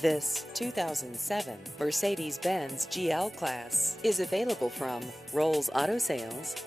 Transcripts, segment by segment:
This 2007 Mercedes-Benz GL Class is available from Rolls Auto Sales.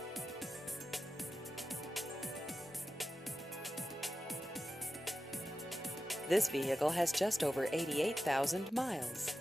This vehicle has just over 88,000 miles.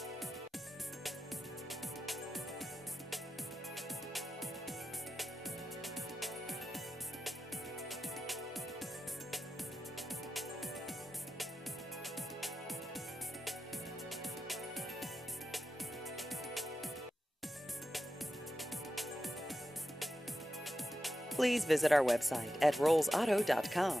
Please visit our website at rollsauto.com.